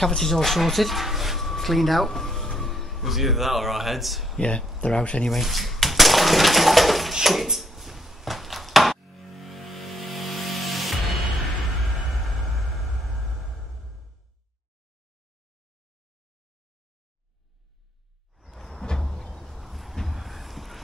cavities all sorted, cleaned out. It was either that or our heads. Yeah, they're out anyway. Shit.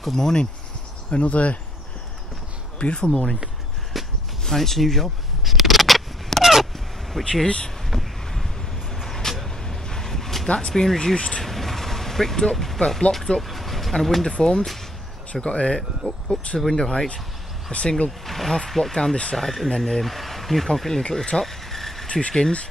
Good morning. Another beautiful morning. And it's a new job. Which is that's being reduced, bricked up, well blocked up and a window formed. So I've got a, up, up to the window height, a single half block down this side and then um, new concrete lintel at the top, two skins.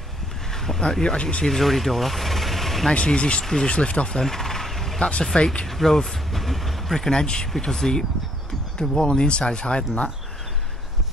Uh, As you can see there's already a door off. Nice easy, you just lift off them. That's a fake row of brick on edge because the the wall on the inside is higher than that.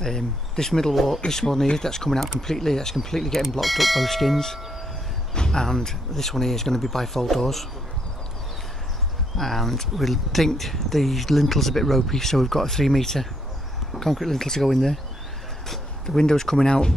Um, this middle wall, this one here, that's coming out completely, that's completely getting blocked up, both skins. And this one here is going to be bifold doors. And we think the lintel's a bit ropey, so we've got a three metre concrete lintel to go in there. The window's coming out,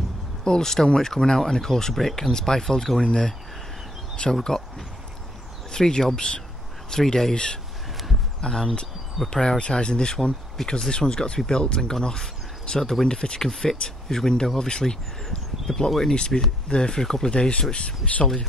all the stonework's coming out, and of course a brick, and there's bifolds going in there. So we've got three jobs, three days, and we're prioritising this one because this one's got to be built and gone off so that the window fitter can fit his window. Obviously, the block blockwork needs to be there for a couple of days so it's, it's solid.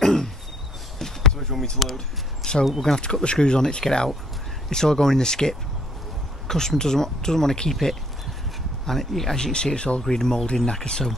So what do you to load? So we're going to have to cut the screws on it to get out. It's all going in the skip. Customer doesn't want, doesn't want to keep it, and it, as you can see, it's all green and mouldy and knackered. So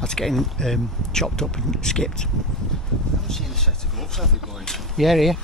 that's getting um, chopped up and skipped. I haven't seen a set of gloves, have we, boys? Yeah, yeah.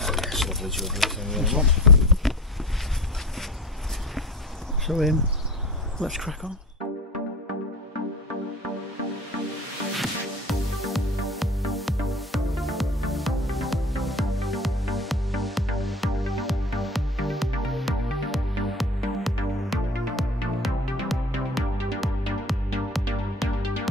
Oh, lovely, lovely. So um, let's crack on.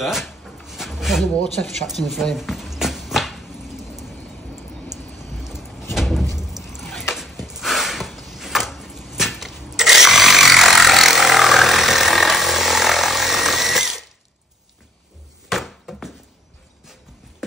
Yeah? There's the water trapped in the frame.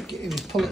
Get him, pull it.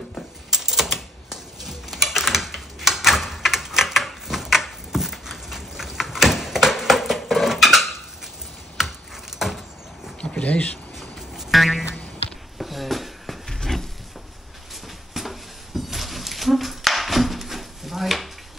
Happy days. Uh, If I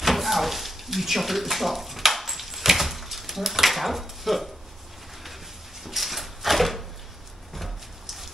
pull it out, you chop it at the top. Pull it out.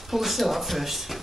Pull the still out first. Give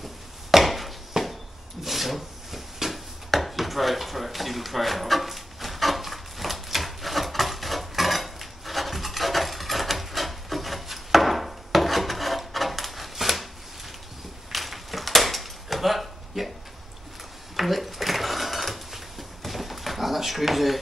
it a go. You try it, try it, you can try it out. Got that? Yeah. Pull it. Ah, that screws it.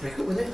Break it with it.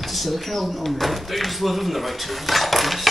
It's a silicone holding it on really. Don't you just love them the right tools? Yes.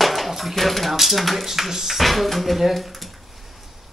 Have to be careful now, some bricks just floating in midair.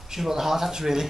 Should what the hard hats really.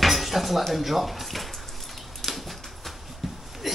Just have to let them drop. You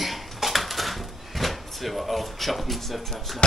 what, I'll chop them instead of trying to.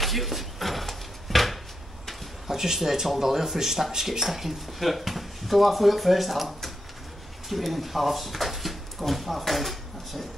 Cute. I've just uh, told Ollie off for his stack, skip stacking. Go halfway up first, Al. Do it in halves. Go on, halfway. That's it.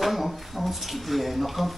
Oh, hang on. I want to keep the uh, knock on.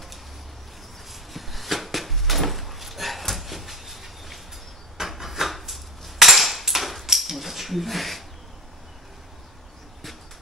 Was that screwed on?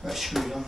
That's screwed on.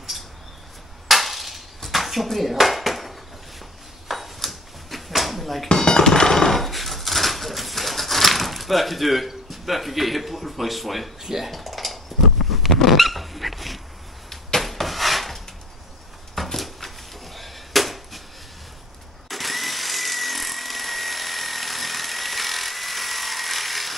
Chop it out. Yeah, me leg. Bet I could do it. I could get your hip replaced for you. Yeah.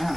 Now,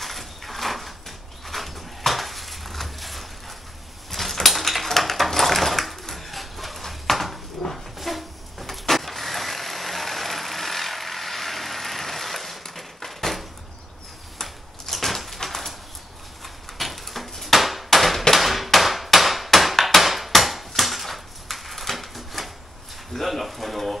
Is that knock on or?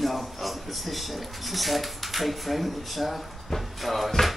No, Oh. It's this, uh, it's this like fake frame at the side. Oh,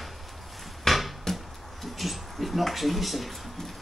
It just, it knocks in, you see.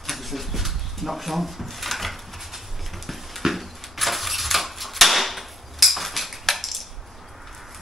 Obviously, knocks on.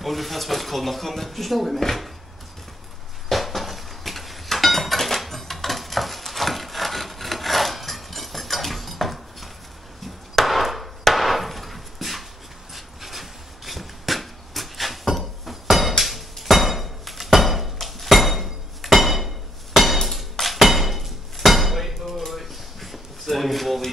I wonder if that's why it's called knock on then. Just hold it, mate.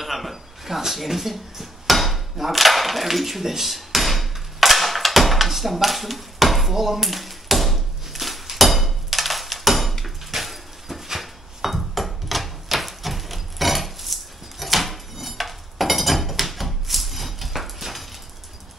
A hammer. Can't see anything. Now, I better reach for this. And stand back don't fall on me.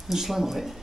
And slow mo it.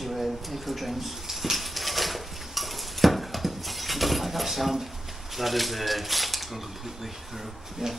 To um, ACO drains. Like that sound. That is uh, gone completely through. Yeah.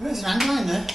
There's an handline there.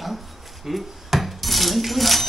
Oh, Hmm? it's a link to it.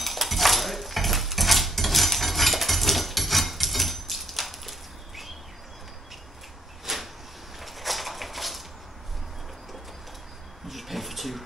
I'll just pay for two.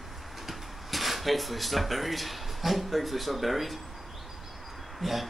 Thankfully it's not buried. Hey? Thankfully it's not buried. Yeah.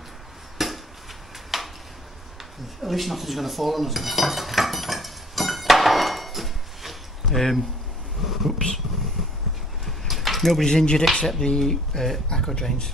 At least nothing's going to fall on us. Um, oops. Nobody's injured except the uh, ACO drains.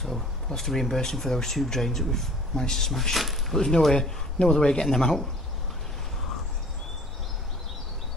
So we'll have to reimburse for those two drains that we've managed to smash. But there's no way, no other way of getting them out.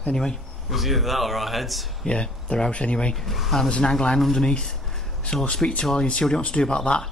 Anyway, It was either that or our heads. yeah, they're out anyway. And there's an angle line underneath. So I'll speak to Ollie and see what he wants to do about that.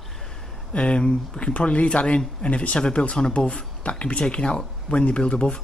Um, we can probably leave that in, and if it's ever built on above, that can be taken out when they build above.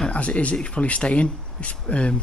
And as it is, it's probably staying. It's, um,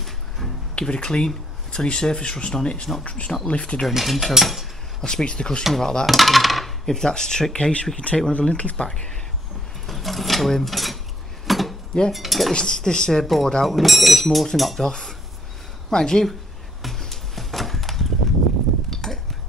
give it a clean. It's only surface rust on it. It's not it's not lifted or anything. So I'll speak to the customer about that. If that's the case, we can take one of the lintels back. So um, yeah, get this this uh, board out. We need to get this mortar knocked off. Mind you,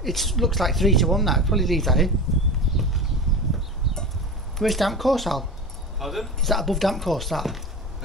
it looks like three to one. now. probably leave that in. Where's damp course, Al? Pardon? Is that above damp course? That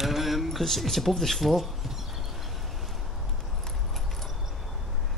Um, because it's above this floor.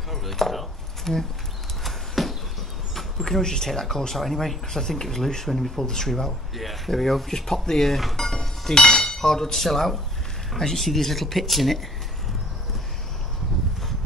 can't really tell. Yeah. We can always just take that course out anyway because I think it was loose when we pulled the screw out. Yeah. There we go. Just pop the uh, the hardwood sill out. As you see, these little pits in it.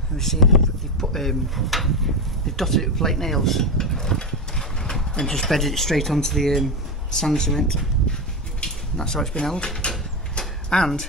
And we've seen they've put um, dotted it with plate nails and just bedded it straight onto the um, sand cement. And that's how it's been held. And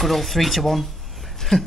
good old three to one. you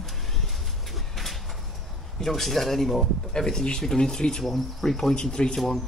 don't see that anymore. Everything used to be done in three to one, repointing three to one,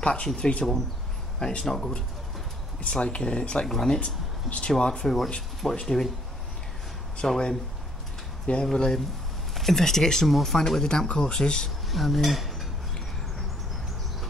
patching three to one, and it's not good. It's like uh, it's like granite. It's too hard for what it's what it's doing. So um, yeah, we'll um, investigate some more, find out where the damp course is, and uh,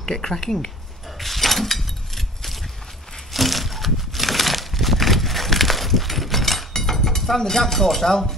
get cracking. Found the damp course, Al.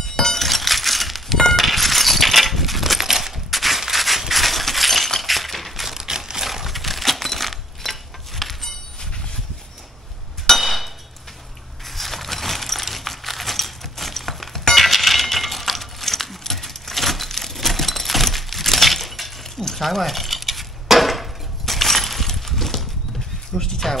Oh,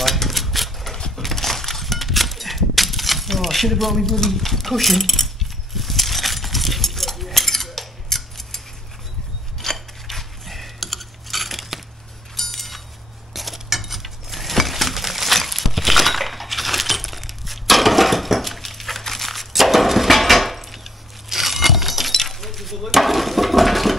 I should have brought me bloody cushion.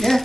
Yeah.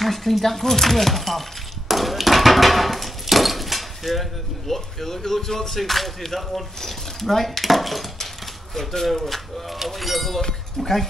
Nice clean damp course to work off of. Yeah, the- what? It, look, it looks about the quality that one. Right, So I don't know. Uh, I'll let you have a look. okay.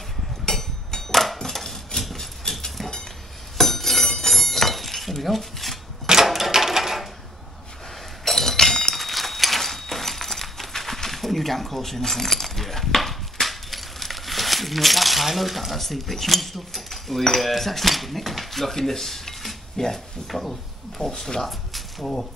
There we go. Put a new damp course in, I think. Yeah. Know, that's Hyload, that, that's the bitumen stuff. We uh, It's actually a good nick. knocking this. Yeah, we've got to that. Oh.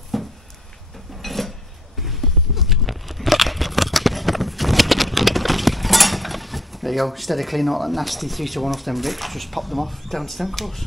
Go, instead of cleaning all that nasty 3 to 1 off them bricks, just pop them off down to them course.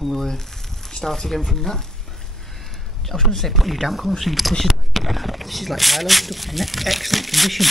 And we'll uh, start again from that. I was going to say put your damp course in, this is like, this is like high stuff, in excellent condition.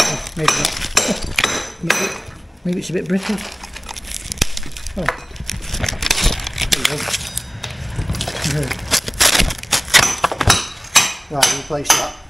Oh, maybe maybe, maybe it's a bit brittle. Oh. There you go. Right, replace that.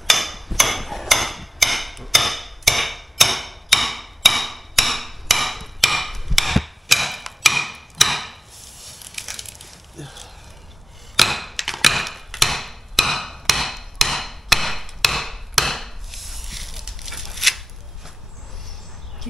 Keep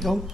going.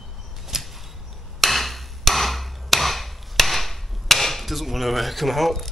Doesn't want to uh, come out.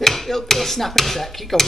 It, it'll, it'll snap in a sec. Keep going.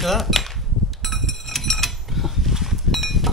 That.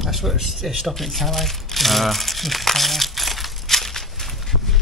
That's what it's uh, stopping its highlight.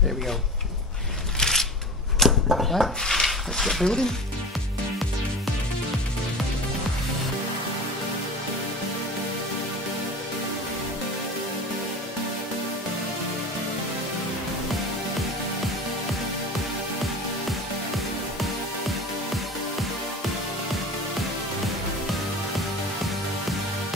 There we go. Right, let's get building.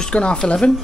Just gone half 11.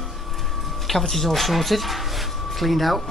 Cavity's all sorted, cleaned out.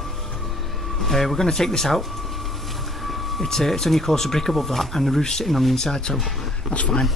Uh, we're going to take this out. It's, uh, it's only a course of brick above that and the roof's sitting on the inside so that's fine.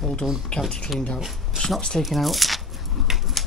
All done, cavity cleaned out. Snot's taken out,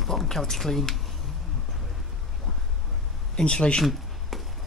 bottom cavity clean. Insulation,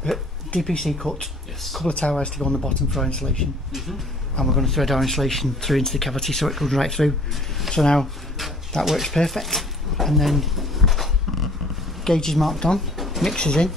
uh, DPC cut, Yes. couple of towers to go on the bottom for our insulation. And we're going to thread our insulation through into the cavity so it goes right through. So now that works perfect. And then gauge is marked on, mixer's in,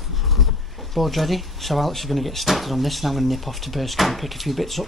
board's ready. So Alex is going to get started on this and I'm going to nip off to Burscough and pick a few bits up.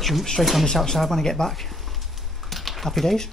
Jump straight on this outside when I get back. Happy days.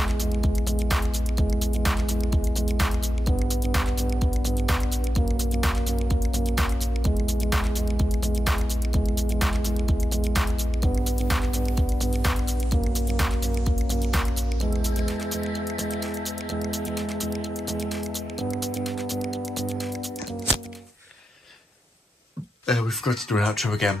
Forgot to do an outro again.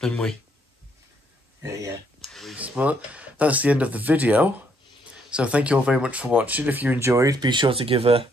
Didn't we? Yeah, yeah. But that's the end of the video. So thank you all very much for watching. If you enjoyed, be sure to give a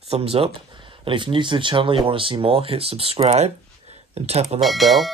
thumbs up. And if you're new to the channel, you want to see more, hit subscribe and tap on that bell.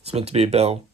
It's meant to be a bell.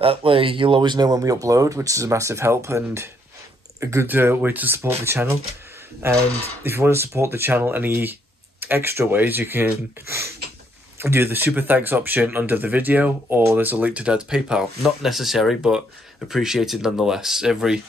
That way you'll always know when we upload, which is a massive help and a good uh, way to support the channel. And if you want to support the channel any extra ways, you can do the super thanks option under the video, or there's a link to Dad's PayPal. Not necessary, but appreciated nonetheless. Every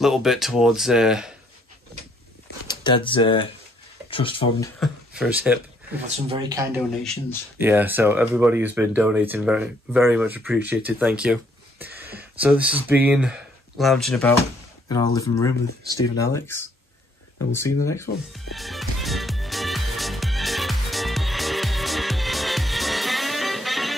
little bit towards uh, Dad's uh, trust fund for his hip. We've had some very kind donations. Yeah, so everybody who's been donating, very, very much appreciated. Thank you. So this has been lounging about in our living room with Steve and Alex, and we'll see you in the next one.